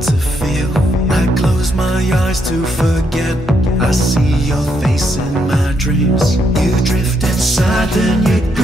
to feel. I close my eyes to forget. I see your face in my dreams. You drift inside, then you're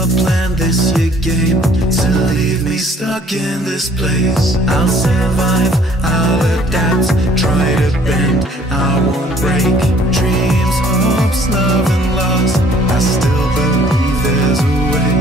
Is this your plan, this your game? To leave me stuck in this place? I'll survive, I'll adapt, try to bend, I won't break. Dreams, hopes, love, and loss. I still believe there's a way.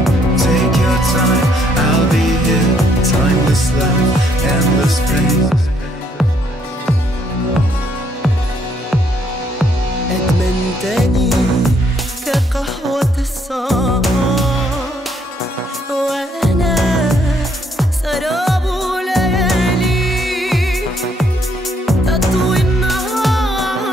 Take your time, I'll be here. Timeless love, endless pain.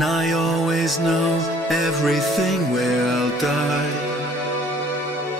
And I always know everything where I'll die.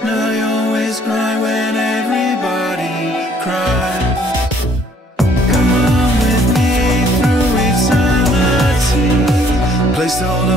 And I always cry when everybody cries. Come on with me through eternity. To hold